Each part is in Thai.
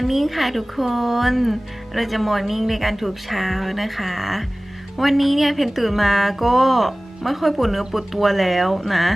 ร์นิ่งค่ะทุกคน เราจะมอร์นิ่งในการทุกเช้านะคะ วันนี้เนี่ยเพนตื่นมาก็ไม่ค่อยปวดเนื้อปวดตัวแล้วนะ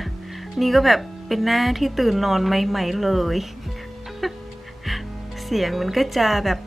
นี่ก็แบบเป็นหน้าที่ตื่นนอนใหม่ๆเลย เสียงมันก็จะแบบ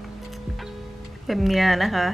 แบบเนี้ยนะคะ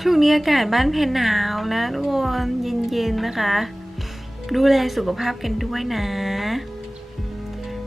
ช่วงนี้อากาศบ้านเพนหนาวนะทุกคนเย็นๆนะคะ ดูแลสุขภาพกันด้วยนะ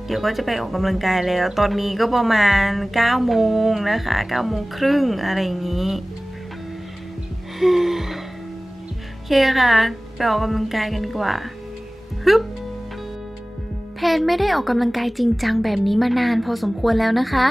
เดี๋ยวก็จะไปออกกำลังกายแล้ว ตอนนี้ก็ประมาณ9โมงนะคะ9โมงครึ่งอะไรอย่างนี้โอเคค่ะ ไปออกกำลังกายกันดีกว่าฮึบแพนไม่ได้ออกกำลังกายจริงจังแบบนี้มานานพอสมควรแล้วนะคะ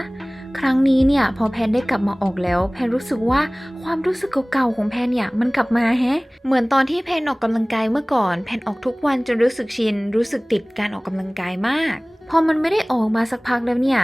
ครั้งนี้เนี่ยพอแพนได้กลับมาออกแล้ว แพนรู้สึกว่าความรู้สึกเก่าๆของแพนเนี่ยมันกลับมาแฮะ เหมือนตอนที่แพนออกกำลังกายเมื่อก่อน แพนออกทุกวันจนรู้สึกชิน รู้สึกติดการออกกำลังกายมาก พอมันไม่ได้ออกมาสักพักแล้วเนี่ย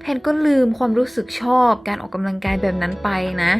แพนก็ลืมความรู้สึกชอบการออกกำลังกายแบบนั้นไปนะ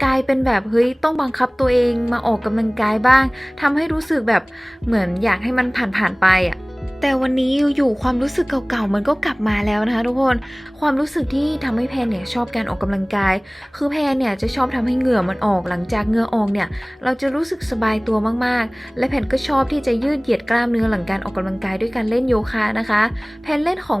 กลายเป็นแบบเฮ้ยต้องบังคับตัวเองมาออกกำลังกายบ้างทำให้รู้สึกแบบเหมือนอยากให้มันผ่านผ่านไปอะ แต่วันนี้อยู่ความรู้สึกเก่าๆมันก็กลับมาแล้วนะคะทุกคนความรู้สึกที่ทำให้แพนเนี่ยชอบการออกกำลังกาย คือแพนเนี่ยจะชอบทำให้เหงื่อมันออกหลังจากเหงื่อออกเนี่ยเราจะรู้สึกสบายตัวมากๆ และแพนก็ชอบที่จะยืดเหยียดกล้ามเนื้อหลังการออกกำลังกายด้วยการเล่นโยคะนะคะ แพนเล่นของ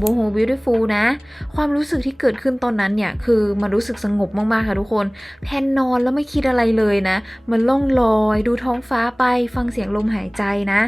Boho Beautiful นะ ความรู้สึกที่เกิดขึ้นตอนนั้นเนี่ยคือมันรู้สึกสงบมากๆค่ะทุกคน แพนนอนแล้วไม่คิดอะไรเลยนะ มันล่องลอยดูท้องฟ้าไปฟังเสียงลมหายใจนะ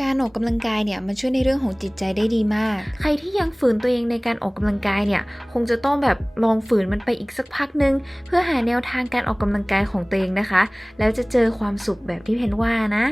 การออกกำลังกายเนี่ยมันช่วยในเรื่องของจิตใจได้ดีมาก ใครที่ยังฝืนตัวเองในการออกกำลังกายเนี่ย คงจะต้องแบบลองฝืนมันไปอีกสักพักนึง เพื่อหาแนวทางการออกกำลังกายของตัวเองนะคะ แล้วจะเจอความสุขแบบที่เพนว่านะ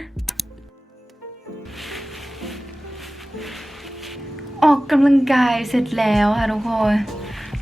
ออกกำลังกายเสร็จแล้วค่ะทุกคน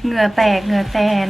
เหงื่อแตกเหงื่อแตน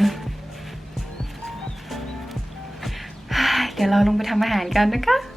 เดี๋ยวเราลงไปทำอาหารกันนะคะ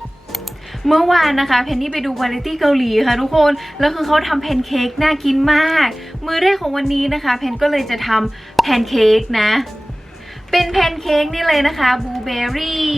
เมื่อวานนะคะเพนนี่ไปดูวาไรตี้เกาหลีค่ะทุกคน แล้วคือเขาทำแพนเค้กน่ากินมาก มือแรกของวันนี้นะคะ เพนก็เลยจะทำแพนเค้กนะ เป็นแพนเค้กนี่เลยนะคะบลูเบอร์รี่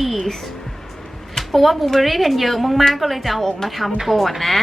เพราะว่าบลูเบอร์รี่เพนเยอะมากๆ ก็เลยจะเอาออกมาทำก่อนนะ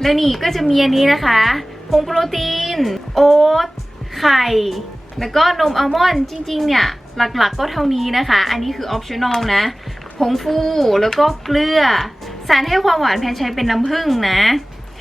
และนี่ก็จะมีอันนี้นะคะผงโปรตีน โอ๊ตไข่ แล้วก็นมอัลมอนด์จริง ๆ เนี่ย หลักๆก็เท่านี้นะคะ อันนี้คือออปชั่นอลนะผงฟูแล้วก็เกลือ สารให้ความหวานแพนใช้เป็นน้ำผึ้งนะ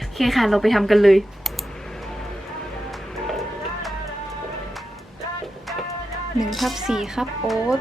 โอเคค่ะเราไปทำกันเลย หนึ่งคัพสี่คัพโอ๊ต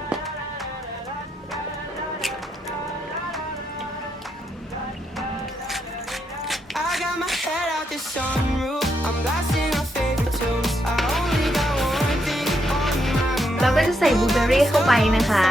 I got my head out the sunroof. I'm blasting our favorite tunes. I only got one thing on my mind. เราก็จะใส่บลูเบอร์รี่เข้าไปนะคะ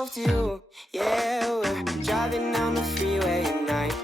myself to you. Yeah, we're driving down the freeway at night.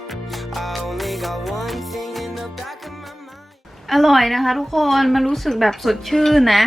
I only got one thing in the back of my mind. อร่อยนะคะทุกคนมันรู้สึกแบบสดชื่นนะ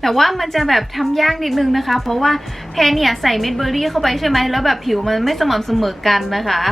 แต่ว่ามันจะแบบทำยากนิดนึงนะคะ เพราะว่าแพนเนี่ยใส่เม็ดเบอร์รี่เข้าไปใช่ไหมแล้วแบบผิวมันไม่สม่ำเสมอกันนะคะ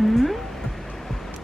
อืม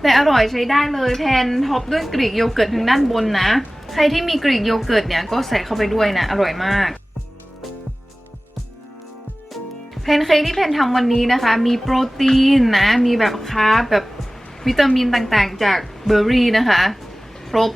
แต่อร่อยใช้ได้เลยแพนท็อปด้วยกรีกโยเกิร์ตทางด้านบนนะ ใครที่มีกรีกโยเกิร์ตเนี่ยก็ใส่เข้าไปด้วยนะ อร่อยมาก แพนเค้กที่แพนทำวันนี้นะคะ มีโปรตีนนะ มีแบบคาร์บแบบวิตามินต่างๆ จากเบอร์รี่นะคะครบ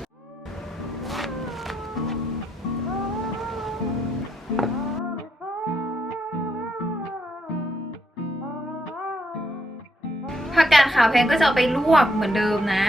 ผักกาดขาวแพนก็จะเอาไปลวกเหมือนเดิมนะ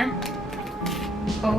โอ้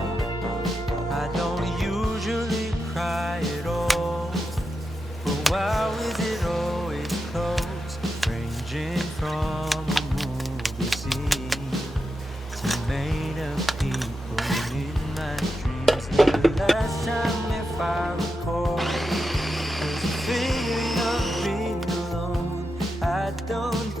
Don't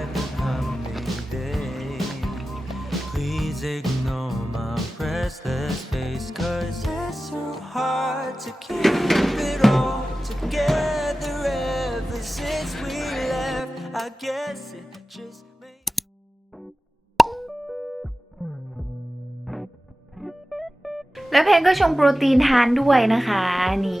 แล้วเพนก็ชงโปรตีนทานด้วยนะคะ นี่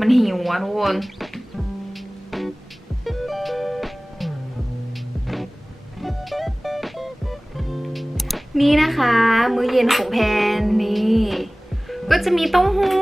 มันหิวอะทุกคนนี่นะคะ มื้อเย็นของแพนนี่ ก็จะมีเต้าหู้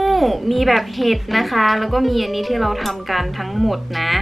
มีแบบเห็ดนะคะ แล้วก็มีอันนี้ที่เราทำกันทั้งหมดนะ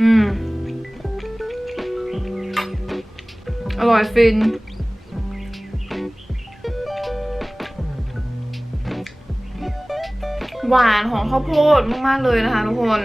อืม อร่อยฟิน หวานของข้าวโพดมาก ๆ เลยนะคะทุกคน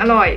อร่อย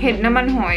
เห็ดน้ำมันหอย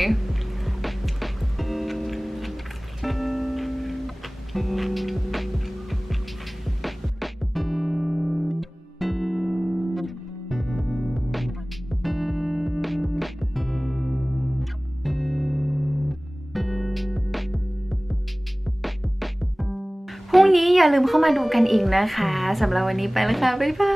นี้อย่าลืมเข้ามาดูกันอีกนะคะสำหรับวันนี้ไปแล้วค่ะ บ๊ายบา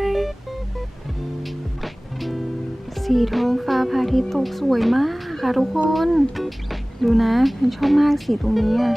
ย สีท้องฟ้าพระอาทิตย์ตกสวยมากค่ะทุกคน ดูนะฉันชอบมากสีตรงนี้อะ